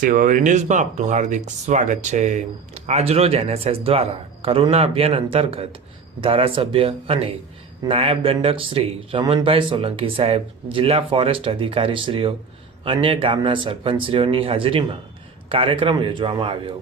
સેવાવરી ન્યૂઝમાં આપનું હાર્દિક સ્વાગત છે. આજરોજ એનએસએસ દ્વારા કરુણા અભિયાન અંતર્ગત ધારાસભ્ય અને નાયબ દંડક શ્રી રમણભાઈ સોલંકી સાહેબ, જિલ્લા ફોરેસ્ટ અધિકારીશ્રીઓ, અન્ય ગામના સરપંચશ્રીઓની હાજરીમાં કાર્યક્રમ યોજવામાં આવ્યો.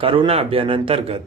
કરુણા અભિયાન અંતર્ગત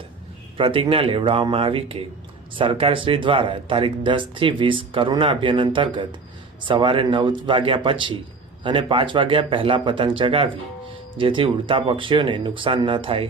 પ્રતિજ્ઞા લેવડાવવામાં આવી કે સરકારશ્રી દ્વારા તારીખ દસથી વીસ કરુણા અભિયાન અંતર્ગત સવારે નવ વાગ્યા પછી અને પાંચ વાગ્યા પહેલાં પતંગ ચગાવી જેથી ઉડતા પક્ષીઓને નુકસાન ન થાય.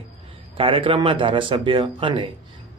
કાર્યક્રમમાં ધારાસભ્ય અને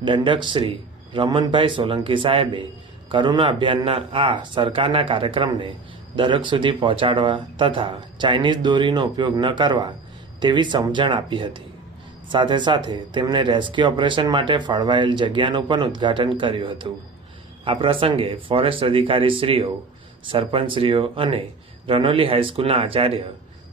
દંડક શ્રી રમણભાઈ સોલંકી સાહેબે કરુણા અભિયાનના આ સરકારના કાર્યક્રમને દરેક સુધી પહોંચાડવા તથા ચાઇનીઝ દોરીનો ઉપયોગ ન કરવા તેવી સમજણ આપી હતી. સાથે સાથે તેમણે રેસ્ક્યુ ઓપરેશન માટે ફાળવાયેલ જગ્યાનું પણ ઉદ્ઘાટન કર્યું હતું. આ પ્રસંગે ફોરેસ્ટ અધિકારીશ્રીઓ, સરપંચશ્રીઓ અને રનોલી હાઈસ્કૂલના આચાર્ય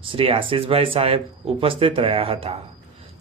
શ્રી આશીષભાઈ સાહેબ ઉપસ્થિત રહ્યા હતા.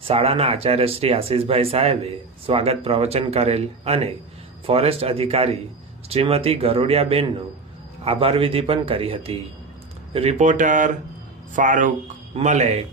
શાળાના આચાર્ય શ્રી આશીષભાઈ સાહેબે સ્વાગત પ્રવચન કરેલ અને ફોરેસ્ટ અધિકારી શ્રીમતી ગરોડિયાબેનનો આભારવિધિ પણ કરી હતી. રિપોર્ટર ફારૂક મલેક.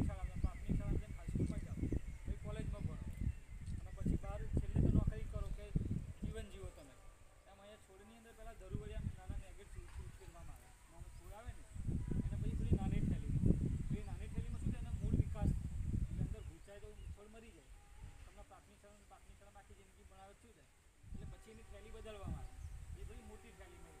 બદલવામાં આવે. એ બધી મોટી થેલી મળી